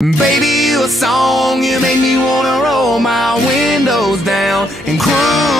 Baby, you a song, you make me wanna roll my windows down and cruise.